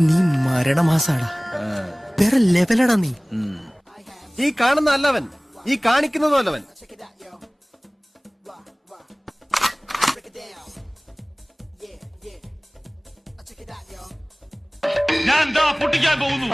നീ മരണമാസാടാ. വേറെ ലെവലടാ നീ. ഈ കാണുന്ന അല്ലവൻ ഈ കാണിക്കുന്നതും അല്ലവൻ. ഞാൻ ദാ പൊട്ടിക്കാൻ പോകുന്നു.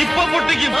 ഇപ്പൊ പൊട്ടിക്കും.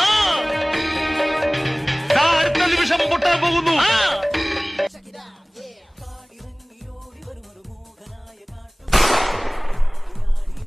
അടുത്ത നിമിഷം പൊട്ടാൻ പോകുന്നു.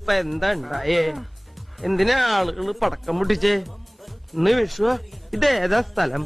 ഇപ്പൊ എന്താ ഉണ്ടായേ? എന്തിനാ ആളുകൾ പടക്കം പൊട്ടിച്ചേ? ഇന്ന് വിഷു ഇത് ഏതാ സ്ഥലം?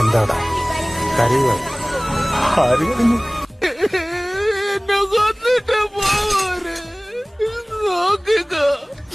എന്താടാ? കരയുക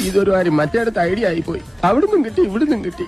ഇതൊരു കാര്യം മറ്റേടത്ത് ഐഡിയ ആയിപ്പോയി. അവിടുന്നും കിട്ടി ഇവിടുന്നും കിട്ടി.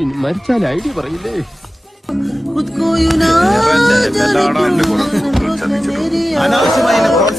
ഇനി മരിച്ചാൽ ഐഡിയ പറയില്ലേ?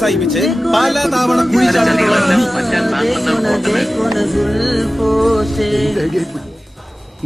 പ്രോത്സാഹിപ്പിച്ച് പല തവണ കുഴി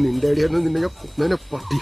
നിന്റെ അടിയൊന്നും നിന്നെ പട്ടി